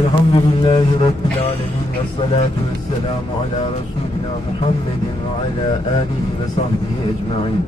Elhamdülillahi Rabbil alemin ve salatu ve selamu ala Resulina Muhammedin ve ala alihi ve sahbihi ecmain.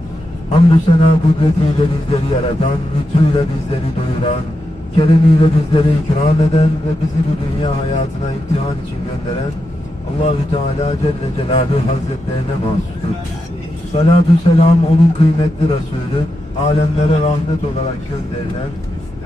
Hamdü sena kudretiyle bizleri yaratan, lütfuyla bizleri doyuran, keremiyle bizleri ikram eden ve bizi bu dünya hayatına imtihan için gönderen Allahü Teala Celle Celaluhu Hazretlerine mahsustur. Salatü selam onun kıymetli Resulü, alemlere rahmet olarak gönderilen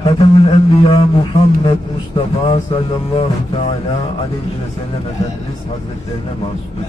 Hatemül Enbiya Muhammed Mustafa sallallahu teala aleyhi ve sellem Efendimiz Hazretlerine mahsustur.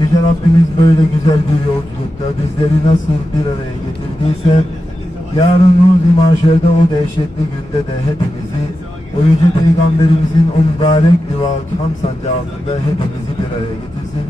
Yüce Rabbimiz böyle güzel bir yolculukta bizleri nasıl bir araya getirdiyse, yarın Ruzi Maşer'de o dehşetli günde de hepimizi, o Yüce Peygamberimizin o mübarek livat ham hepimizi bir araya getirsin.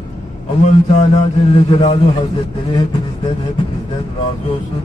Allahü Teala Celle Celaluhu Hazretleri hepinizden hepimizden razı olsun.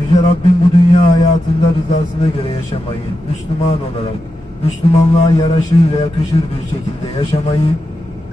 Yüce Rabbim bu dünya hayatında rızasına göre yaşamayı, Müslüman olarak, Müslümanlığa yaraşır ve yakışır bir şekilde yaşamayı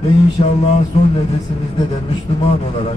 ve inşallah son nefesimizde de Müslüman olarak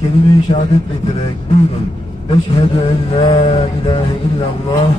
kelime-i şehadet getirerek buyurun. Eşhedü en la ilahe illallah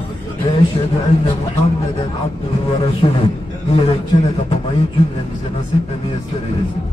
ve eşhedü enne Muhammeden abduhu ve resulü diyerek çene kapamayı cümlemize nasip ve müyesser eylesin.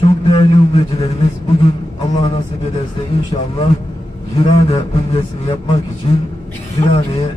Çok değerli umrecilerimiz bugün Allah nasip ederse inşallah Jirane umresini yapmak için Jirane'ye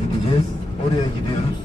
gideceğiz. Oraya gidiyoruz.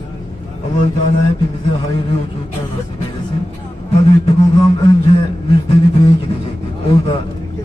allah Teala hepimize hayırlı yolculuklar nasip eylesin. Tabii program önce Müzdelife'ye gidecektik. Orada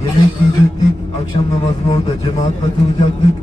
yemek yiyecektik. Akşam namazını orada cemaatle kılacaktık.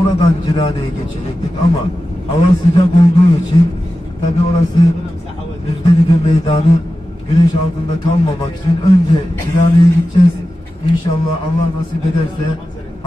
Oradan Cirane'ye geçecektik ama hava sıcak olduğu için tabii orası Müzdelife meydanı güneş altında kalmamak için önce Cirane'ye gideceğiz. İnşallah Allah nasip ederse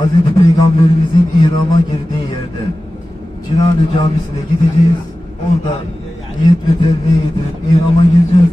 Hz. Peygamberimizin ihrama girdiği yerde Cinane Camisi'ne gideceğiz. Orada niyet ve terbiye getirip ihrama gireceğiz.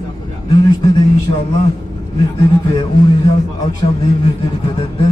Dönüşte de inşallah Müzdelife'ye uğrayacağız. Akşamleyin Müzdelife'den de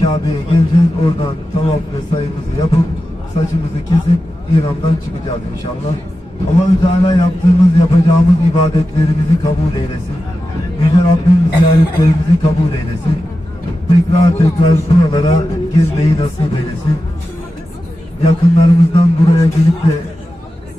Kabe'ye geleceğiz. Oradan tavaf ve sayımızı yapıp saçımızı kesip İran'dan çıkacağız inşallah. Allahü Teala yaptığımız, yapacağımız ibadetlerimizi kabul eylesin. Yüce Rabbim ziyaretlerimizi kabul eylesin. Tekrar tekrar buralara gezmeyi nasip eylesin. Yakınlarımızdan buraya gelip de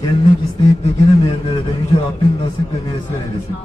gelmek isteyip de gelemeyenlere de Yüce Rabbim nasip ve müyesser eylesin.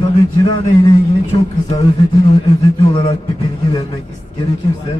Tabi Cirane ile ilgili çok kısa özetin özeti olarak bir bilgi vermek gerekirse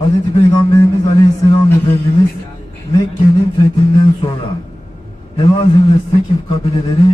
Hz. Peygamberimiz Aleyhisselam Efendimiz Mekke'nin fethinden sonra Hevazin ve Sekif kabileleri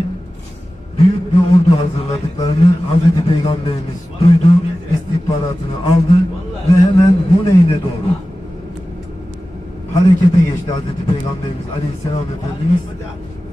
büyük bir ordu hazırladıklarını Hz. Peygamberimiz duydu, istihbaratını aldı ve hemen Huneyn'e doğru harekete geçti Hz. Peygamberimiz Aleyhisselam Efendimiz.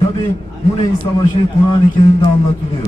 Tabi Huneyn Savaşı Kur'an-ı Kerim'de anlatılıyor.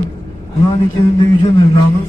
Kur'an-ı Kerim'de Yüce Mevlamız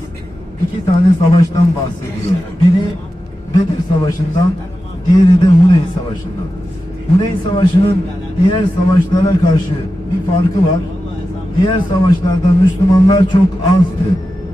iki tane savaştan bahsediyor. Biri Bedir Savaşı'ndan, diğeri de Huneyn Savaşı'ndan. Huneyn Savaşı'nın diğer savaşlara karşı bir farkı var. Diğer savaşlarda Müslümanlar çok azdı.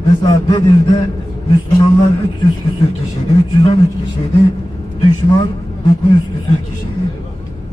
Mesela Bedir'de Müslümanlar 300 küsür kişiydi, 313 kişiydi. Düşman 900 küsür kişiydi.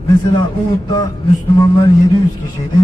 Mesela Uhud'da Müslümanlar 700 kişiydi.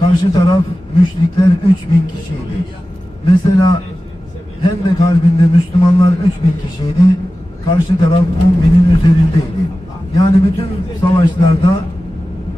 Karşı taraf müşrikler 3000 kişiydi. Mesela Hendek Harbi'nde Müslümanlar 3000 kişiydi. Karşı taraf 10 binin üzerindeydi. Yani bütün savaşlarda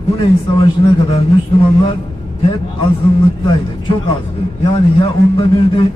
Huneyn Savaşı'na kadar Müslümanlar hep azınlıktaydı. Çok azdı. Yani ya onda birdi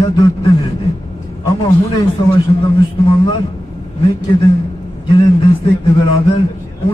ya dörtte birdi. Ama Huneyn Savaşı'nda Müslümanlar Mekke'den gelen destekle beraber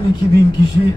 12 bin kişilik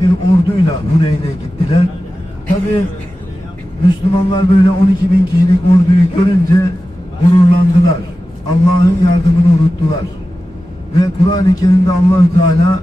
bir orduyla Huneyn'e gittiler. Tabi Müslümanlar böyle 12 bin kişilik orduyu görünce gururlandılar. Allah'ın yardımını unuttular. Ve Kur'an-ı Kerim'de Allahü Teala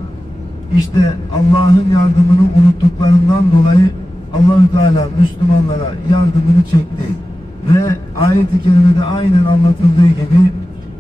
işte Allah'ın yardımını unuttuklarından dolayı Allahü Teala Müslümanlara yardımını çekti. Ve ayet-i kerimede aynen anlatıldığı gibi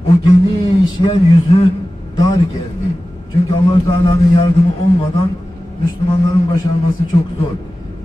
o geniş yeryüzü dar geldi. Çünkü Allahü Teala'nın yardımı olmadan Müslümanların başarması çok zor.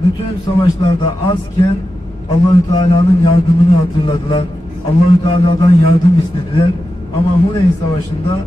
Bütün savaşlarda azken Allahü Teala'nın yardımını hatırladılar. Allahü Teala'dan yardım istediler. Ama Huneyn Savaşı'nda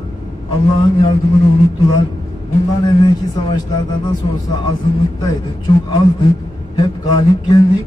Allah'ın yardımını unuttular. Bundan evvelki savaşlarda nasıl olsa azınlıktaydık, çok azdık, hep galip geldik.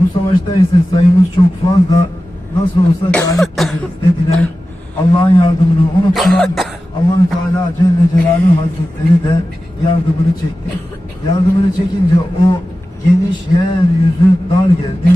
Bu savaşta ise sayımız çok fazla, nasıl olsa galip geliriz dediler. Allah'ın yardımını unuttular. Allahü Teala Celle Celaluhu Hazretleri de yardımını çekti. Yardımını çekince o geniş yeryüzü dar geldi.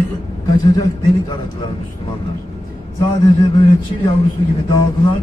Kaçacak delik aradılar Müslümanlar. Sadece böyle çil yavrusu gibi dağıldılar.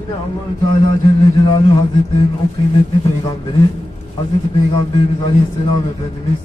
Yine Allahü Teala Celle Celaluhu Hazretleri'nin o kıymetli peygamberi Hazreti Peygamberimiz Aleyhisselam Efendimiz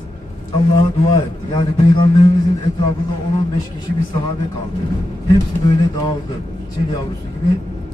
Allah'a dua etti. Yani Peygamberimizin etrafında 10-15 kişi bir sahabe kaldı. Hepsi böyle dağıldı. Çil yavrusu gibi.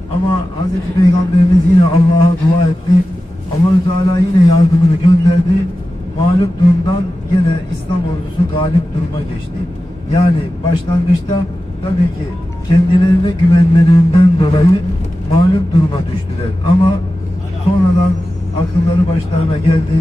Ama Hazreti Peygamberimiz yine Allah'a dua etti. Allahü Teala yine yardımını gönderdi. Mağlup durumdan yine İslam ordusu galip duruma geçti. Yani başlangıçta tabii ki kendilerine güvenmelerinden dolayı mağlup duruma düştüler. Ama sonradan akılları başlarına geldi.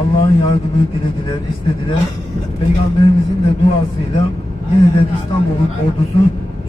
Allah'ın yardımını dilediler, istediler. Peygamberimizin de duasıyla yeniden İstanbul'un ordusu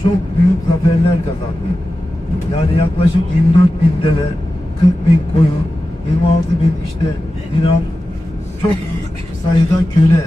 çok büyük zaferler kazandı. Yani yaklaşık 24 bin deve, 40 bin koyu, 26 bin işte dinar, çok sayıda köle,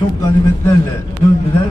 çok ganimetlerle döndüler.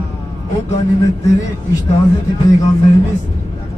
O ganimetleri işte Hazreti Peygamberimiz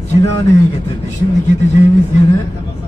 Cinane'ye getirdi. Şimdi gideceğimiz yere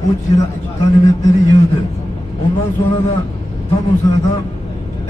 o cira- ganimetleri yığdı. Ondan sonra da tam o sırada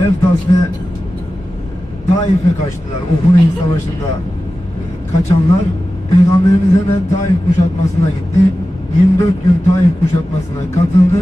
Eftas ve Taif'e kaçtılar. O Huneyn Savaşı'nda kaçanlar Peygamberimiz hemen Taif kuşatmasına gitti. 24 gün Taif kuşatmasına katıldı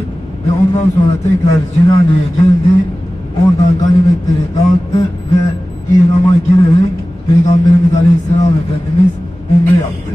ve ondan sonra tekrar Cinane'ye geldi. Oradan ganimetleri dağıttı ve İhram'a girerek Peygamberimiz Aleyhisselam Efendimiz umre yaptı.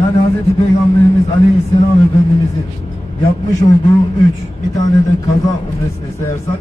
Yani Hz. Peygamberimiz Aleyhisselam Efendimizin yapmış olduğu üç, bir tane de kaza umresini sayarsak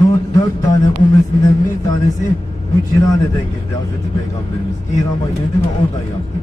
dört, dört tane umresinden bir tanesi bu Cinane'den girdi Hazreti Peygamberimiz. İhrama girdi ve oradan yaptı.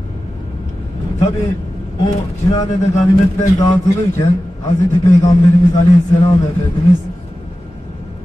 Tabi o Cinane'de ganimetler dağıtılırken Hazreti Peygamberimiz Aleyhisselam Efendimiz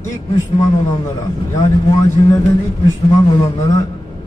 ilk Müslüman olanlara yani muhacirlerden ilk Müslüman olanlara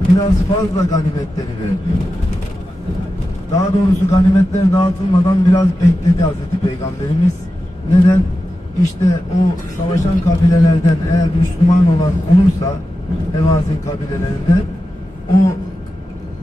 biraz fazla ganimetleri verdi. Daha doğrusu ganimetler dağıtılmadan biraz bekledi Hazreti Peygamberimiz. Neden? İşte o savaşan kabilelerden eğer Müslüman olan olursa Hevazin kabilelerinden o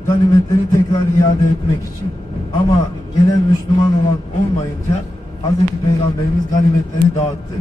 ganimetleri tekrar iade etmek için. Ama gelen Müslüman olan olmayınca Hazreti Peygamberimiz ganimetleri dağıttı.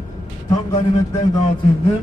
Tam ganimetler dağıtıldı.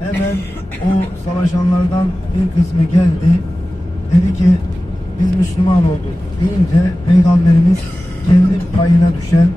Hemen o savaşanlardan bir kısmı geldi. Dedi ki biz Müslüman olduk deyince Peygamberimiz kendi payına düşen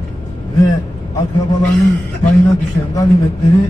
ve akrabalarının payına düşen ganimetleri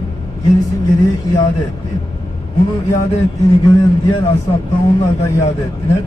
gerisin geriye iade etti. Bunu iade ettiğini gören diğer ashab da onlar da iade ettiler.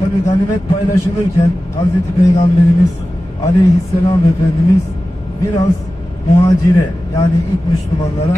Tabi ganimet paylaşılırken Hazreti Peygamberimiz Aleyhisselam Efendimiz biraz muhacire yani ilk Müslümanlara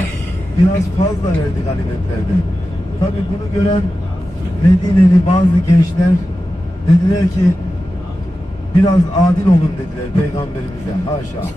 biraz fazla verdi ganimetlerden. Tabi bunu gören Medineli bazı gençler dediler ki biraz adil olun dediler peygamberimize. Haşa.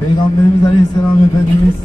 Peygamberimiz Aleyhisselam Efendimiz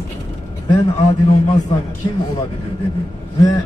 ben adil olmazsam kim olabilir dedi. Ve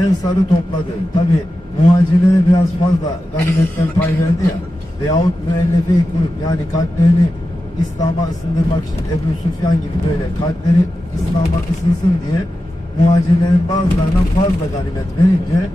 ensarı topladı. Tabi muhacirlere biraz fazla ganimetten pay verdi ya. Veyahut müellefe kurup yani kalplerini İslam'a ısındırmak için Ebu Süfyan gibi böyle kalpleri İslam'a ısınsın diye muhacirlerin bazılarına fazla ganimet verince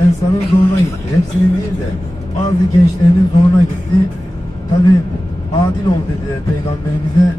Ensar'ın zoruna gitti. Hepsinin değil de bazı gençlerinin zoruna gitti. Tabi adil ol dediler peygamberimize.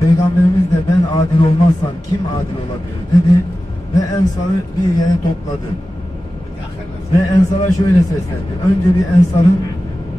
Peygamberimiz de ben adil olmazsam kim adil olabilir dedi ve Ensar'ı bir yere topladı. Ve Ensar'a şöyle seslendi. Önce bir Ensar'ın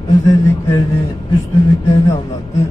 özelliklerini, üstünlüklerini anlattı.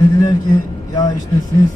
Dediler ki ya işte siz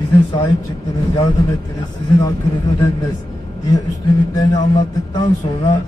bize sahip çıktınız, yardım ettiniz, sizin hakkınız ödenmez diye üstünlüklerini anlattıktan sonra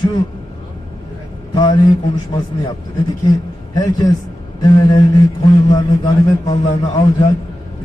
şu tarihi konuşmasını yaptı. Dedi ki herkes develerini, koyunlarını, ganimet mallarını alacak,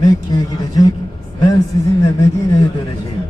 Mekke'ye gidecek. Ben sizinle Medine'ye döneceğim.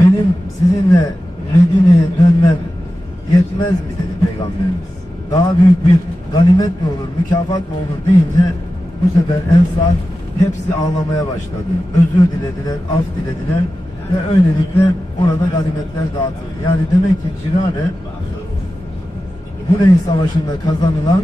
Benim sizinle Medine'ye dönmem yetmez mi dedi Peygamberimiz. Daha büyük bir ganimet mi olur, mükafat mı olur deyince bu sefer Ensar hepsi ağlamaya başladı. Özür dilediler, af dilediler ve öylelikle orada ganimetler dağıtıldı. Yani demek ki Cirane Huneyn Savaşı'nda kazanılan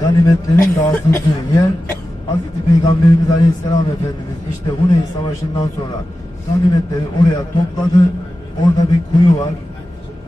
ganimetlerin dağıtıldığı yer Hazreti Peygamberimiz Aleyhisselam Efendimiz işte Huneyn Savaşı'ndan sonra ganimetleri oraya topladı. Orada bir kuyu var.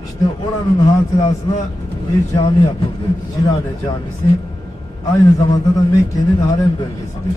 İşte oranın hatırasına bir cami yapıldı. Cirane Camisi. Aynı zamanda da Mekke'nin harem bölgesidir.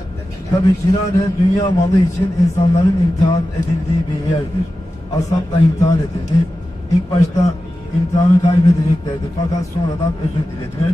Tabi Cirane dünya malı için insanların imtihan edildiği bir yerdir. ashabla imtihan edildi. İlk başta imtihanı kaybedeceklerdi fakat sonradan özür dilediler.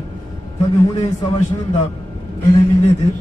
Tabi Huneyn Savaşı'nın da önemi nedir?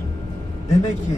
Demek ki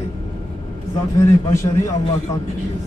zaferi, başarıyı Allah'tan biliriz.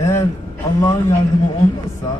Eğer Allah'ın yardımı olmazsa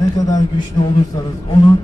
ne kadar güçlü olursanız onun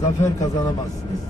zafer kazanamazsınız.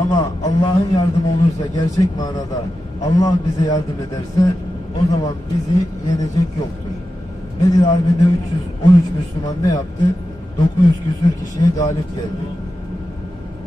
Ama Allah'ın yardımı olursa gerçek manada Allah bize yardım ederse o zaman bizi yenecek yoktur. Bedir Harbi'nde 313 Müslüman ne yaptı? 900 küsür kişiye galip geldi.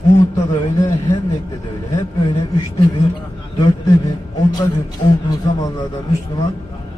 Uhud'da da öyle, Hendek'te de öyle. Hep öyle üçte bir, dörtte bir, onda bir olduğu zamanlarda Müslüman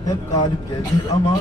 hep galip geldi. Ama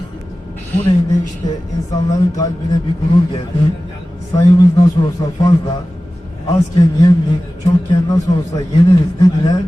bu neyde işte insanların kalbine bir gurur geldi. Sayımız nasıl olsa fazla, azken yendik, çokken nasıl olsa yeneriz dediler.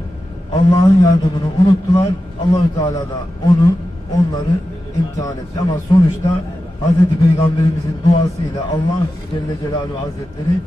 Allah'ın yardımını unuttular. Allahü Teala da onu, onları imtihan etti. Ama sonuçta Hz. Peygamberimizin duasıyla Allah Celle Celaluhu Hazretleri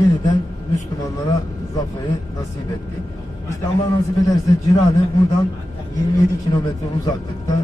yeniden Müslümanlara zaferi nasip etti. İşte Allah nasip ederse Cirane buradan 27 kilometre uzaklıkta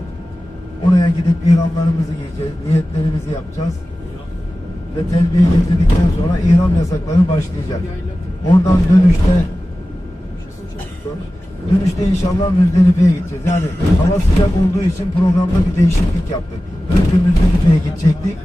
oraya gidip ihramlarımızı giyeceğiz, niyetlerimizi yapacağız ve telbiye getirdikten sonra ihram yasakları başlayacak. Oradan dönüşte dönüşte inşallah Müzdelife'ye gideceğiz. Yani hava sıcak olduğu için programda bir değişiklik yaptık. Önce Müzdelife'ye gidecektik.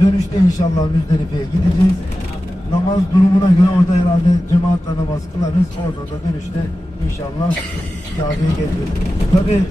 Dönüşte inşallah Müzdelife'ye gideceğiz. Namaz durumuna göre orada herhalde cemaatle namaz kılarız. Orada da dönüşte inşallah Kabe'ye geliriz. Tabi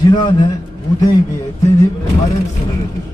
Cirane, Hudeybiye, Telif harem sınırıdır.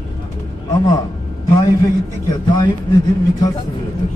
Ama Taif'e gittik ya, Taif nedir? Mikat sınırıdır.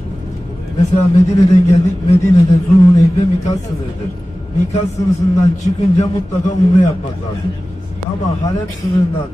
Mesela Medine'den geldik, Medine'de Zulhuleyfe mikat sınırıdır. Mikat sınırından çıkınca mutlaka umre yapmak lazım. Ama harem sınırından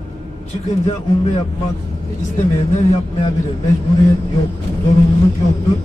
çıkınca umre yapmak istemeyenler yapmayabilir. Mecburiyet yok, zorunluluk yoktur.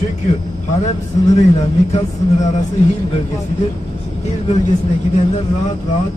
Çünkü harem sınırıyla mikat sınırı arası Hil bölgesidir. Hil bölgesine gidenler rahat rahat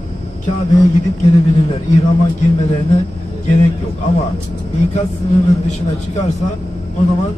Kabe'ye gidip gelebilirler. İhrama girmelerine gerek yok. Ama mikat sınırının dışına çıkarsa o zaman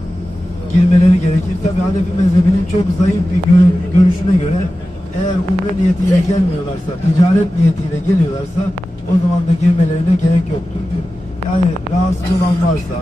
girmeleri gerekir. Tabi Hanefi mezhebinin çok zayıf bir gör- görüşüne göre eğer umre niyetiyle gelmiyorlarsa, ticaret niyetiyle geliyorlarsa o zaman da girmelerine gerek yoktur diyor. Yani rahatsız olan varsa,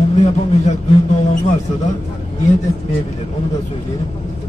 umre yapamayacak durumda olan varsa da niyet etmeyebilir. Onu da söyleyelim.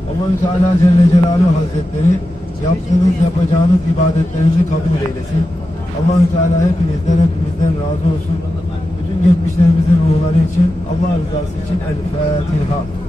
Allahü Teala Celle Celaluhu Hazretleri yaptığınız, yapacağınız ibadetlerinizi kabul eylesin. Allahü Teala hepinizden, hepimizden razı olsun. Bütün geçmişlerimizin ruhları için, Allah rızası için El Fatiha.